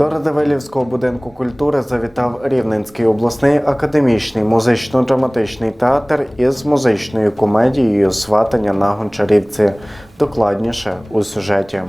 До Радивилівського будинку культури завітав Рівненський обласний академічний музично-драматичний театр із музичною комедією Сватання на Гончарівці. Докладніше у сюжеті.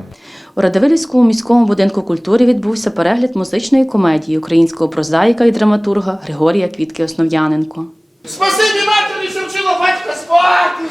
У Радивилівському міському будинку культури відбувся перегляд музичної комедії українського прозаїка і драматурга Григорія Квітки Основ'яненко. Спасибі матері, що вчила батька спати,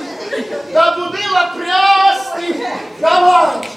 та будила прясти. Давай.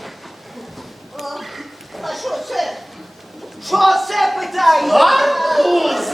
А що це? Що це питає? Гарбуз.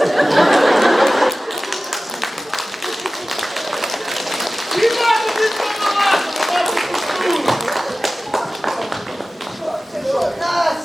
І мати. Це що нас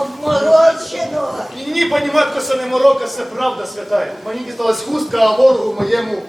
обморочено? І ні, пані матко, це не морока, це правда святая. Мені дісталась хустка, а ворогу моєму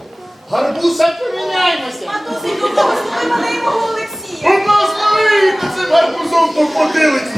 гарбуза поміняємося. Матусі, тут благослови мене і мого Олексія. Благослови цим гарбузом по потилиці.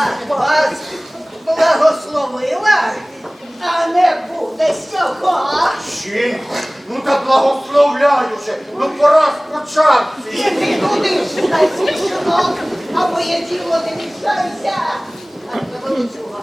Я вас благословила, а не буде цього. Ще? Ну та благословляю же, ну пора спочатку. Іди туди, шукай свій шинок, а моє діло не мішайся. А Володюга,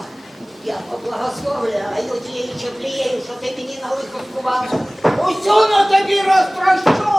я поблагословляю тією чеплією, що ти мені на лихо скувала. Усю на тобі розтрощу,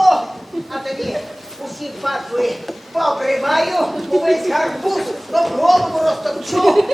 а тобі усі патви пообриваю, увесь гарбуз об голову розтопчу,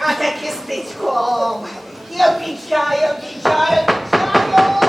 а так і стицьком. І обіцяю, обіцяю, обіцяю.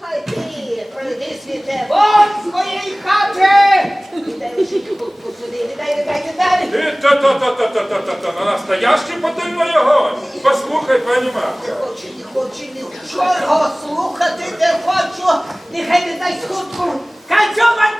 Хай ти пройди світе вон з моєї хати! Віддай лишить куртку сюди, віддай, віддай, віддай! Ти та-та-та-та-та-та-та, на настоящий потильний огонь. Послухай, пані Не Марко. хочу, не хочу, не хочу його слухати, не хочу! Нехай віддай схутку! Катюманько!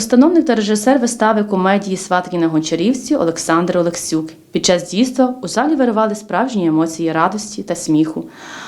Постановник та режисер вистави комедії Сватки на Гончарівці Олександр Олексюк. Під час дійства у залі виривали справжні емоції радості та сміху.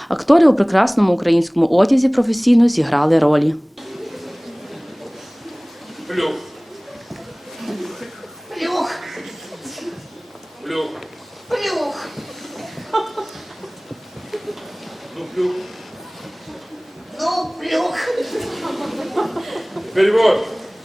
Актори у прекрасному українському одязі професійно зіграли ролі.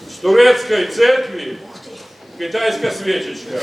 С турецкой церкви китайская свечечка.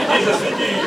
Иди засвети ее.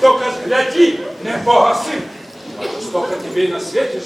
Только гляди, не погаси. Столько тебе на свете.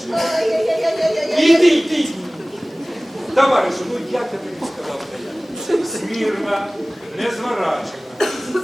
Иди, иди. Товарищ, ну я тебе не сказал, что я. Смирно, не зворачивай.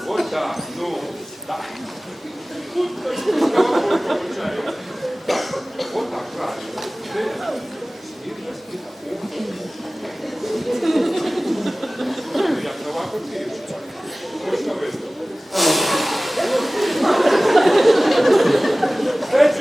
Вот так, ну, так.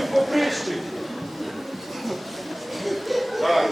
Дайте поприщик. Так.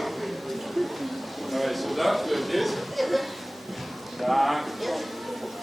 Давай сюда, кто здесь? Так.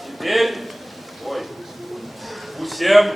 Теперь, ой, всем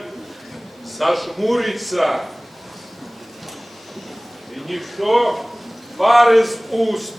зажмуриться. И никто пар из уст.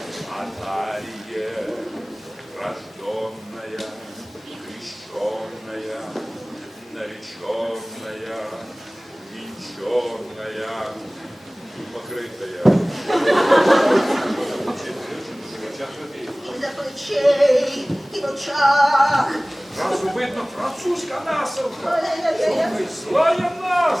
Французька насилка. Ай-яй-яй-яй! Нас!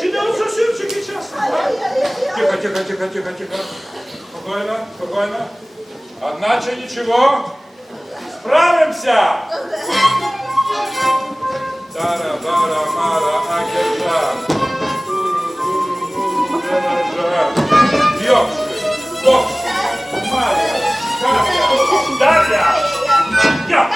Чи не от сосівчики часом? Тихо, тихо, тихо, тихо, тихо. Спокойно, спокойно. Одначе ничего. Справимся. Тара,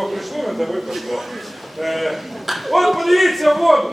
знято. Прийшло, це ви пішло. Е, от подивіться в воду.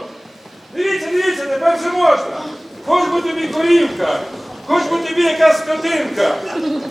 Дивіться, дивіться, тепер вже можна. Хоч би тобі корівка, хоч би тобі якась скотинка.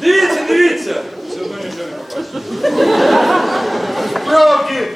Дивіться, дивіться. Все одно нічого не побачиш. Справді,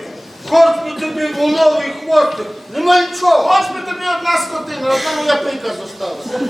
хоч би тобі головий хвостик, нема нічого. Хоч би тобі одна скотина, одна моя пика зосталася.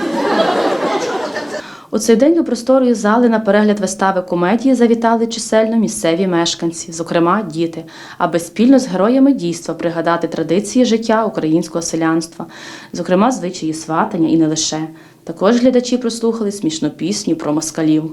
У цей день до просторої зали на перегляд вистави комедії завітали чисельно місцеві мешканці, зокрема діти, аби спільно з героями дійства пригадати традиції життя українського селянства, зокрема звичаї сватання і не лише. Також глядачі прослухали смішну пісню про москалів.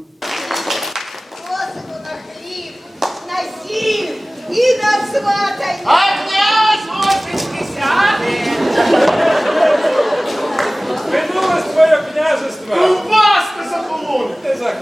Просимо на хліб, на сіль і на сватання.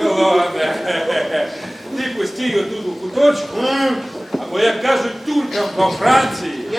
Ти. Ти постій отут у куточку, або як кажуть туркам по Франції,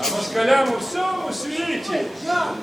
а москалям у всьому світі.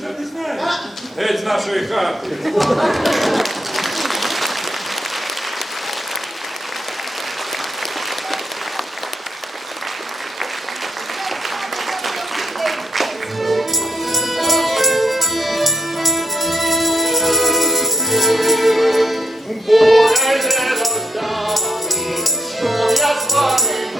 Що ти знаєш? Геть з нашої хати.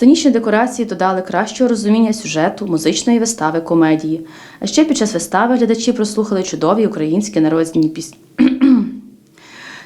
Сценічні декорації додали кращого розуміння сюжету музичної вистави комедії. А ще під час вистави глядачі прослухали чудові українські народні пісні.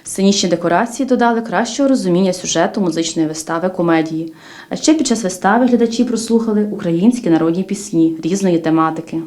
Сценічні декорації додали кращого розуміння сюжету музичної вистави комедії. А ще під час вистави глядачі прослухали українські народні пісні різної тематики.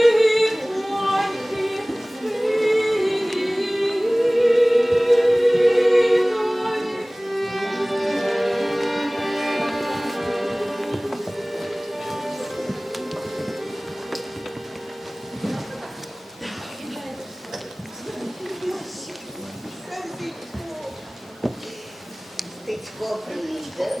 Стецько прийде,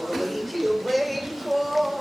говорить любенько.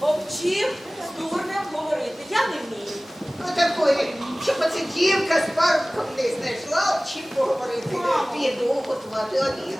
Обчим з дурнем говорити? Я не вмію. Ну такої, щоб оце дівка з парубком не знайшла, обчим поговорити. Піду готувати обід.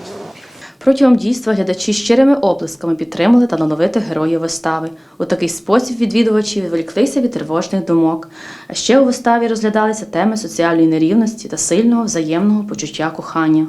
Протягом дійства глядачі щирими оплесками підтримали талановитих героїв вистави. У такий спосіб відвідувачі відволіклися від тривожних думок. А ще у виставі розглядалися теми соціальної нерівності та сильного взаємного почуття кохання.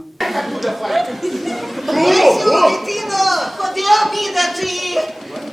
Лесю, дитино, ходи обідати.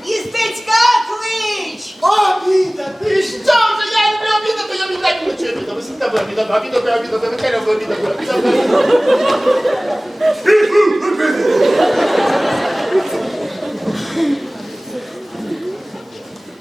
І стецька клич. Обіда, ти що вже? Я люблю обідати, я віддаю вночі обідати. З тебе обідати, обідати, обідати, не треба обідати, обідати.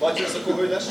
Бачиш, за кого йдеш?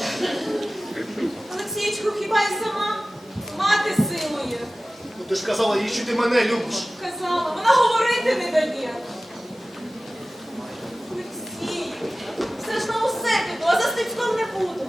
Олексієчку, хіба я сама? Мати силує. Ну ти ж казала їй, що ти мене любиш. Казала, вона говорити не дає. Олексію, все ж на усе піду, а за стецьком не буду.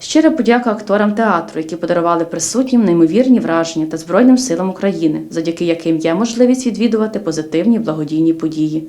Щира подяка акторам театру, які подарували присутнім неймовірні враження та Збройним силам України, завдяки яким є можливість відвідувати позитивні благодійні події.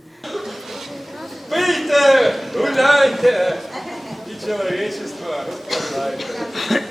Пийте, гуляйте і розправляйте.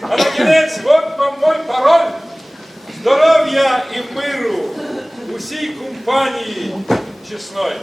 А на кінець, от вам мой пароль. Здоров'я і миру усій компанії чесної.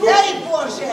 Дай Боже.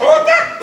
Отак!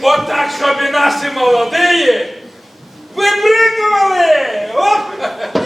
От щоб і наші молоді вибрикували! Оп!